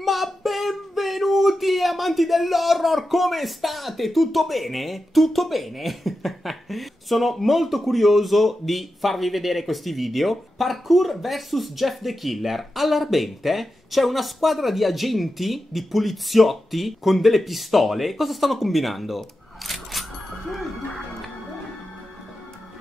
Ma benvenuti amanti dell'horror, come state? Tutto bene? Tutto bene? Sono molto curioso di farvi vedere questi video. Parkour vs Jeff the Killer. All'Arbente c'è una squadra di agenti, di poliziotti, con delle pistole. Cosa stanno combinando?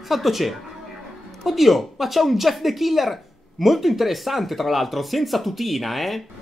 Santo cielo. Oddio, ma c'è un Jeff the Killer molto interessante tra l'altro, senza tutina, eh?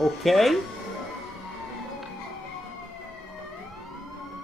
Ok.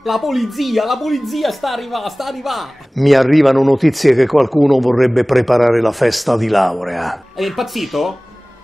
La polizia, la polizia sta arrivando, sta arrivando. Mi arrivano notizie che qualcuno vorrebbe preparare la festa di laurea. È impazzito?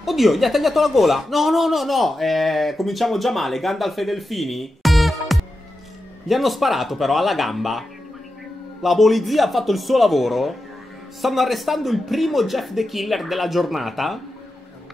Oddio, gli ha tagliato la gola. No, no, no, no. Eh, cominciamo già male. Gandalf e Delfini. Gli hanno sparato però alla gamba. La polizia ha fatto il suo lavoro. Stanno arrestando il primo Jeff the Killer della giornata.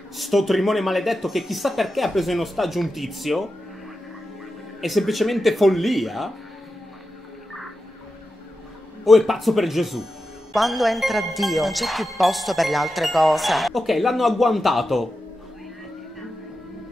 Sto trimone maledetto che chissà perché ha preso in ostaggio un tizio. È semplicemente follia? O è pazzo per Gesù? Quando entra Dio non c'è più posto per le altre cose. Ok, l'hanno agguantato.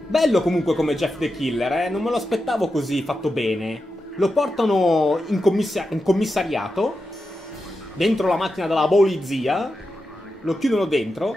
Bello comunque come Jeff the Killer, eh? Non me lo aspettavo così fatto bene. Lo portano in, commissa in commissariato, dentro la macchina della polizia, lo chiudono dentro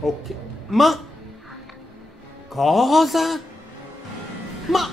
Ok. Ma... Cosa? Ma...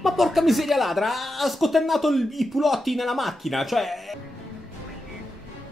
Ma porca miseria ladra, ha scotennato il, i pulotti nella macchina, cioè...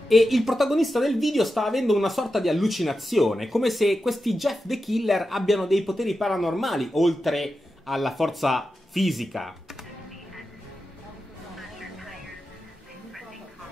E il protagonista del video sta avendo una sorta di allucinazione, come se questi Jeff the Killer abbiano dei poteri paranormali, oltre alla forza fisica.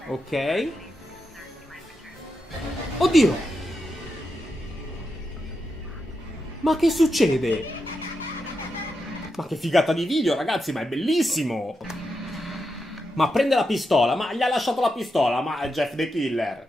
Ok. Oddio! Ma che succede? Ma che figata di video, ragazzi, ma è bellissimo! Ma prende la pistola, ma gli ha lasciato la pistola, ma è Jeff the Killer.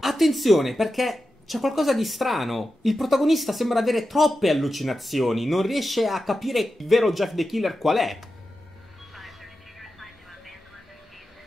Attenzione, perché c'è qualcosa di strano. Il protagonista sembra avere troppe allucinazioni, non riesce a capire il vero Jeff the Killer qual è.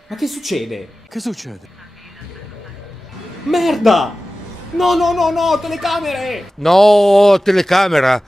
Ma che succede? Che succede? Merda! No, no, no, no, telecamere! No, telecamera!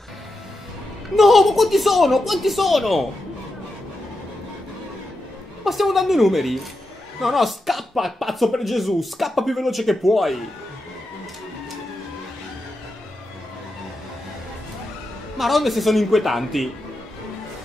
No, ma quanti sono? Quanti sono? Ma stiamo dando i numeri. No, no, scappa, pazzo per Gesù, scappa più veloce che puoi. Maronne se sono inquietanti.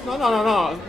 No, no, no, no.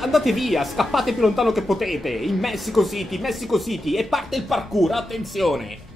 Andate via, scappate più lontano che potete. In Mexico City, Mexico City. E parte il parkour, attenzione.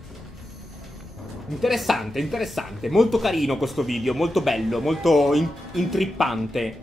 Interessante, interessante. Molto carino questo video, molto bello, molto in intrippante.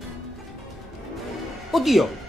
Oddio!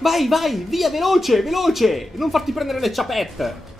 Vai, vai, via, veloce, veloce! Non farti prendere le ciapette!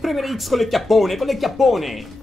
Premere X con le chiappone, con le chiappone!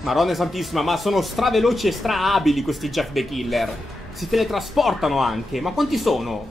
Marone santissima, ma sono straveloci e straabili questi Jeff the Killer. Si teletrasportano anche, ma quanti sono?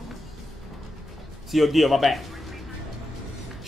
Sì, oddio, vabbè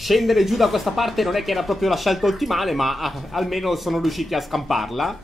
scendere giù da questa parte non è che era proprio la scelta ottimale, ma ah, almeno sono riusciti a scamparla.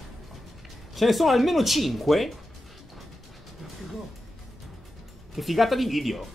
Ce ne sono almeno 5. Che figata di video.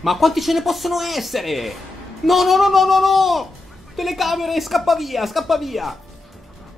Ma quanti ce ne possono essere? No, no, no, no, no, no! Telecamere, scappa via, scappa via!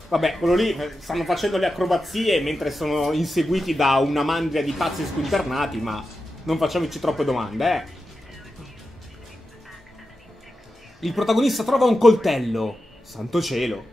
Vabbè, quello lì eh, stanno facendo le acrobazie mentre sono inseguiti da una mandria di pazzi squinternati, ma non facciamoci troppe domande, eh. Il protagonista trova un coltello. Santo cielo.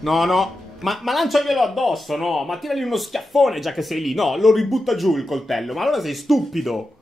No, no. Ma, ma lanciaglielo addosso, no. Ma tiragli uno schiaffone già che sei lì. No, lo ributta giù il coltello. Ma allora sei stupido.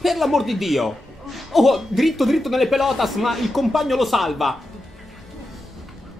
Per l'amor di Dio. Oh, dritto dritto nelle pelotas, ma il compagno lo salva.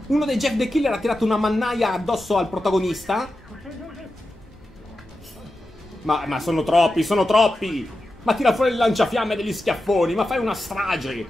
Uno dei Jeff the Killer ha tirato una mannaia addosso al protagonista. Ma, ma sono troppi, sono troppi! Ma tira fuori il lanciafiamme degli schiaffoni, ma fai una strage!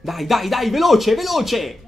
Dai, dai, dai, veloce, veloce!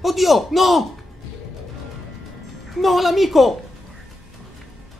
Oddio, no! No, l'amico!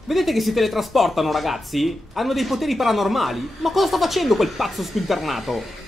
Vedete che si teletrasportano, ragazzi? Hanno dei poteri paranormali. Ma cosa sta facendo quel pazzo squinternato?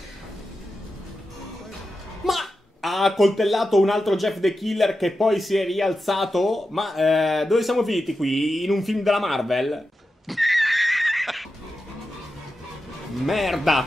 Ha accoltellato un altro Jeff the Killer che poi si è rialzato. Ma eh, dove siamo finiti qui? In un film della Marvel? Merda!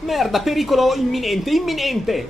Merda, pericolo imminente, imminente!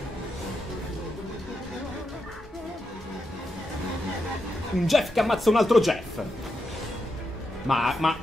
Un Jeff che ammazza un altro Jeff. Ma, ma...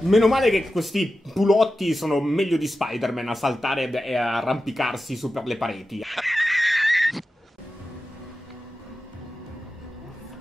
Meno male che questi pulotti sono meglio di Spider-Man a saltare e a arrampicarsi su per le pareti.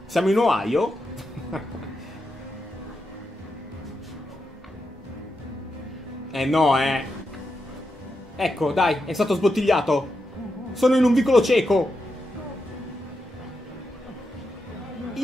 Siamo in Ohio? eh no, eh. Ecco, dai, è stato sbottigliato. Sono in un vicolo cieco.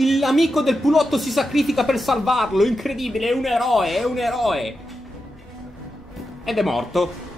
L'amico del pulotto si sacrifica per salvarlo. Incredibile, è un eroe, è un eroe. Ed è morto.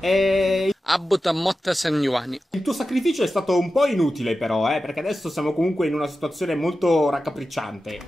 E... Abbuta motta San Giovanni. Il tuo sacrificio è stato un po' inutile però, eh, perché adesso siamo comunque in una situazione molto raccapricciante.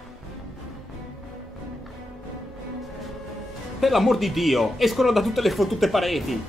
Per l'amor di Dio, escono da tutte le fottute pareti.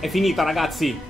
È finita, ragazzi.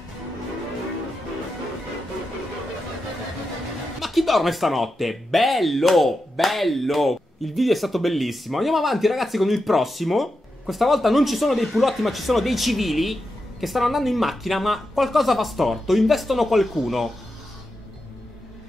Dorme stanotte? Bello, bello. Il video è stato bellissimo. Andiamo avanti, ragazzi, con il prossimo. Questa volta non ci sono dei pulotti, ma ci sono dei civili che stanno andando in macchina, ma qualcosa va storto. Investono qualcuno.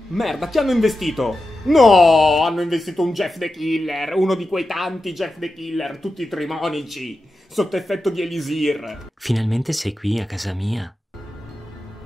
Merda, chi hanno investito? No, hanno investito un Jeff the Killer, uno di quei tanti Jeff the Killer, tutti trimonici, sotto effetto di Elisir. Finalmente sei qui a casa mia.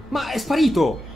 Ma è sparito!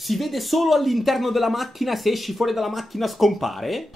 Si vede solo all'interno della macchina, se esci fuori dalla macchina scompare?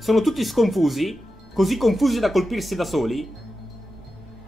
Sono tutti sconfusi, così confusi da colpirsi da soli.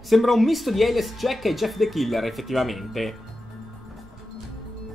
Sembra un misto di Alias Jack e Jeff the Killer, effettivamente.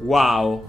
Wow.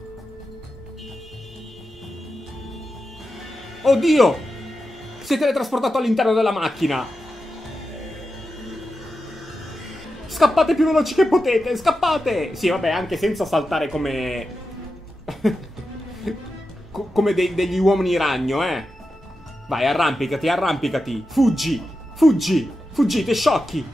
Oddio! Si è teletrasportato all'interno della macchina. Scappate più veloci che potete, scappate! Sì, vabbè, anche senza saltare come... come dei, degli uomini ragno, eh. Vai, arrampicati, arrampicati. Fuggi, fuggi, fuggite, sciocchi.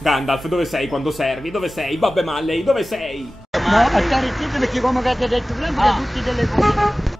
Gandalf, dove sei quando servi? Dove sei? Bob e Malley, dove sei? No, stare zitto perché come ho detto prima, ah. tutti delle cose.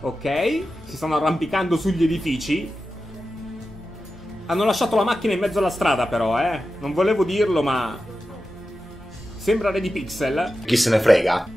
Ok, si stanno arrampicando sugli edifici. Hanno lasciato la macchina in mezzo alla strada però, eh. Non volevo dirlo, ma... Sembra Ready Pixel. Chi se ne frega?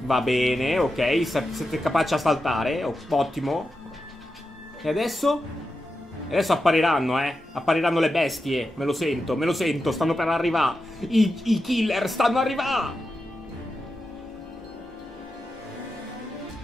Va bene, ok, siete capaci a saltare, ottimo. E adesso? Adesso appariranno, eh. Appariranno le bestie, me lo sento, me lo sento, stanno per arrivare. I, i killer stanno arrivando!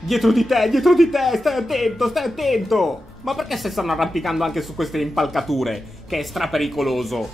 Dietro di te, dietro di te, stai attento, stai attento! Ma perché si stanno arrampicando anche su queste impalcature? Che è strapericoloso.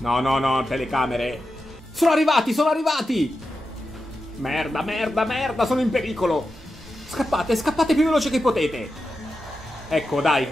No, no, no, telecamere. Sono arrivati, sono arrivati! Merda, merda, merda, sono in pericolo! Scappate, scappate più veloce che potete! Ecco, dai.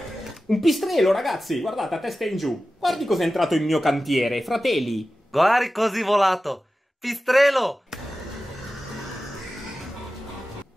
Un pistrello, ragazzi! Guardate, a testa in giù. Guardi cos'è entrato in mio cantiere, fratelli! Guardi così volato! Pistrello!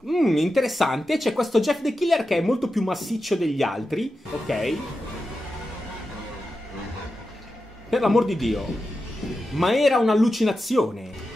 Mmm, interessante. C'è questo Jeff the Killer che è molto più massiccio degli altri. Ok. Per l'amor di Dio. Ma era un'allucinazione.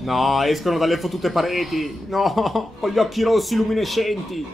No, escono dalle fottute pareti. No, con gli occhi rossi luminescenti.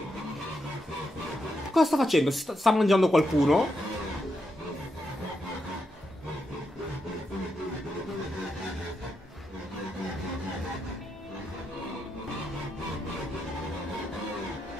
Cosa sta facendo? Sta, sta mangiando qualcuno?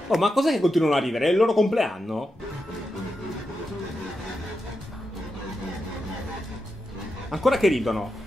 Oh, ma cos'è che continuano a ridere? È il loro compleanno? Ancora che ridono.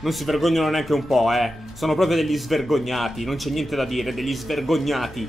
Non si vergognano neanche un po', eh. Sono proprio degli svergognati. Non c'è niente da dire, degli svergognati.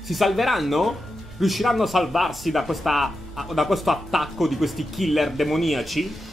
Si salveranno? Riusciranno a salvarsi da, questa, da questo attacco di questi killer demoniaci?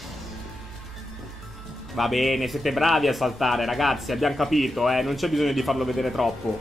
Va bene, siete bravi a saltare, ragazzi, abbiamo capito, eh. Non c'è bisogno di farlo vedere troppo.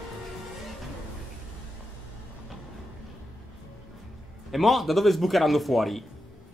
E mo, da dove sbucheranno fuori?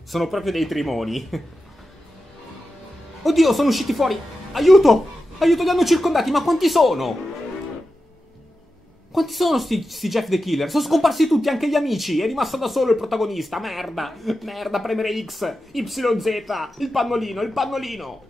Sono proprio dei trimoni. Oddio, sono usciti fuori. Aiuto! Aiuto, li hanno circondati, ma quanti sono? Quanti sono sti, sti, Jeff the Killer? Sono scomparsi tutti, anche gli amici. È rimasto da solo il protagonista. Merda. Merda, premere X, YZ. Il pannolino, il pannolino.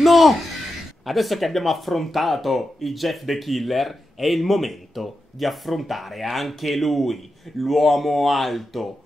No! Adesso che abbiamo affrontato il Jeff the Killer, è il momento di affrontare anche lui, l'uomo alto,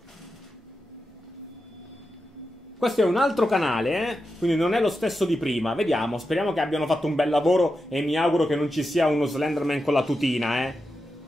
questo è un altro canale, eh? quindi non è lo stesso di prima. Vediamo, speriamo che abbiano fatto un bel lavoro e mi auguro che non ci sia uno Slenderman con la tutina, eh.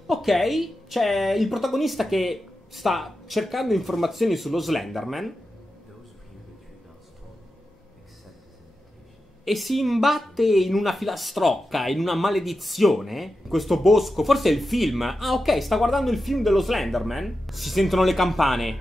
Ok, c'è il protagonista che sta cercando informazioni sullo Slenderman. E si imbatte in una filastrocca, in una maledizione. Questo bosco, forse è il film. Ah, ok, sta guardando il film dello Slenderman. Si sentono le campane.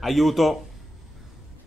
Aiuto.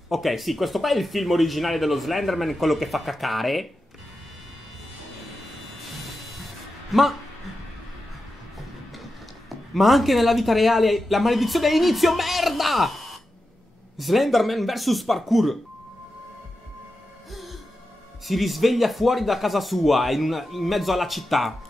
Ok, sì, questo qua è il film originale dello Slenderman, quello che fa cacare. Ma... Ma anche nella vita reale la maledizione è inizio, merda! Slenderman vs parkour. Si risveglia fuori da casa sua, in, una, in mezzo alla città.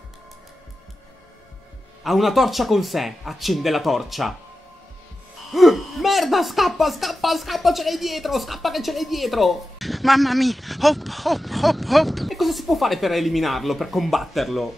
Ha una torcia con sé, accende la torcia. Merda, scappa, scappa, scappa, ce l'hai dietro, scappa che ce l'hai dietro. Mamma mia, hop, hop, hop, hop. E cosa si può fare per eliminarlo, per combatterlo?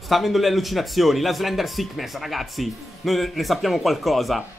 Sta avendo le allucinazioni, la Slender Sickness, ragazzi. Noi ne sappiamo qualcosa.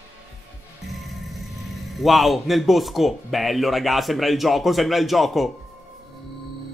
Wow, nel bosco. Bello, raga, sembra il gioco, sembra il gioco.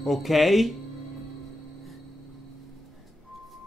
Ok.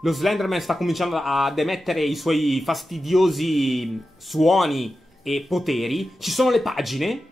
Lo Slenderman sta cominciando ad emettere i suoi fastidiosi suoni e poteri. Ci sono le pagine.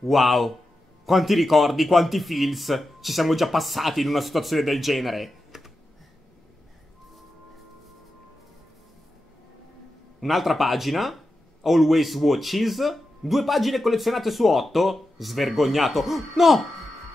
Wow. Quanti ricordi, quanti feels. Ci siamo già passati in una situazione del genere. Un'altra pagina. Always Watches. Due pagine collezionate su otto. Svergognato. No!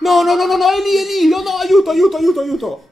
No, no, no, no, no, è lì, è lì. No, no, aiuto, aiuto, aiuto, aiuto.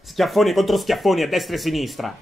Schiaffoni contro schiaffoni a destra e a sinistra.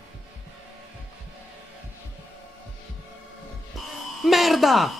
Merda!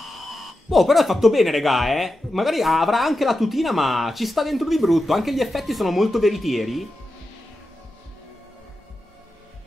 Oh, però è fatto bene, regà, eh. Magari avrà anche la tutina, ma ci sta dentro di brutto. Anche gli effetti sono molto veritieri.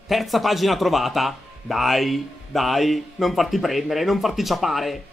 Terza pagina trovata. Dai, dai, non farti prendere, non farti ciapare.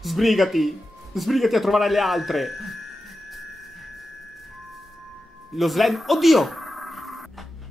Sbrigati, sbrigati a trovare le altre. Lo slime... Oddio!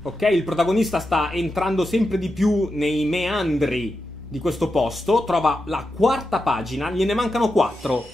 Ok, il protagonista sta entrando sempre di più nei meandri di questo posto. Trova la quarta pagina. Gliene mancano quattro.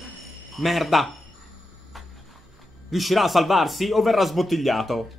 Merda. Riuscirà a salvarsi o verrà sbottigliato?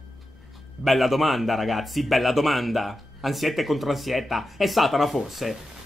Bella domanda, ragazzi. Bella domanda. Ansietta contro ansietta. È Satana, forse?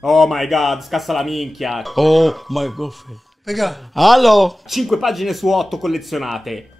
Oh my god, scassa la minchia. Oh my god. Raga, Allo? 5 pagine su 8 collezionate.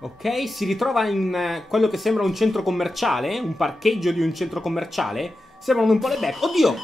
Ok, si ritrova in eh, quello che sembra un centro commerciale, un parcheggio di un centro commerciale. Sembrano un po' le back. Oddio!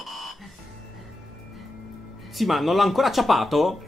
Sì, ma non l'ha ancora ciapato?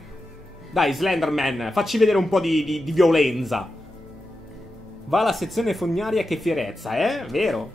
Dai, Slenderman, facci vedere un po' di, di, di violenza. Va alla sezione fognaria che fierezza, eh? Vero?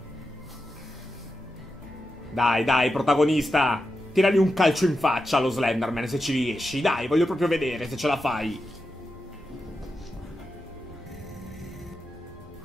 Dai, dai, protagonista. Tirali un calcio in faccia allo Slenderman se ci riesci. Dai, voglio proprio vedere se ce la fai.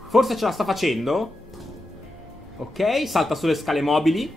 Forse ce la sta facendo. Ok, salta sulle scale mobili.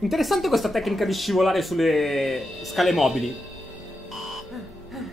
Interessante questa tecnica di scivolare sulle scale mobili.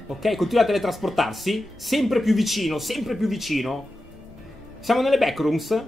Ok, continua a teletrasportarsi. Sempre più vicino, sempre più vicino. Siamo nelle backrooms.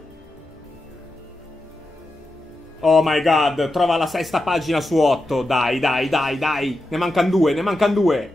Oh my god, trova la sesta pagina su 8. Dai, dai, dai, dai. Ne mancano due, ne mancano due.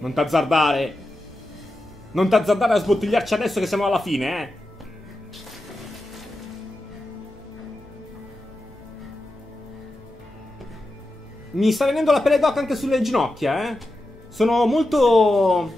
Non t'azzardare. Non t'azzardare a sbottigliarci adesso che siamo alla fine, eh. Mi sta venendo la pelle d'oca anche sulle ginocchia, eh. Sono molto...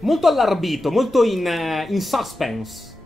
Molto allarbito, molto in, eh, in suspense.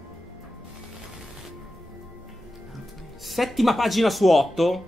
Settima pagina su 8.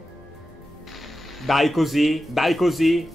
Dai così, dai così.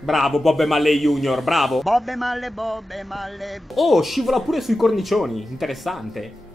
Bravo, Bob e Malle Junior, bravo. Bobbe malle, bobbe malle. Oh, scivola pure sui cornicioni. Interessante.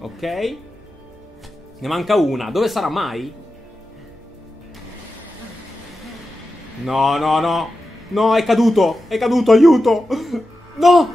Ok. Ne manca una. Dove sarà mai? No, no, no. No, è caduto. È caduto, aiuto. No.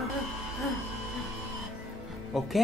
Ok.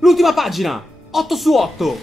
L'ultima pagina. 8 su 8.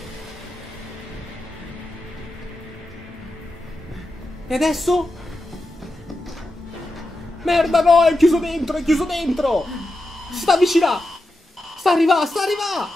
E adesso? Merda, no, è chiuso dentro, è chiuso dentro. Si sta avvicinando. Sta arrivando, sta arrivando.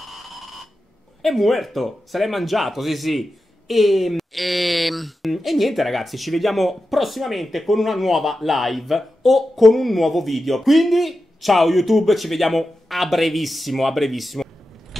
È muerto. Se l'è mangiato, sì, sì. E... E... E niente ragazzi, ci vediamo prossimamente con una nuova live o con un nuovo video. Quindi, ciao YouTube, ci vediamo a brevissimo, a brevissimo.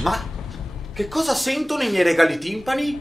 Ma che cosa sento nei miei regali timpani?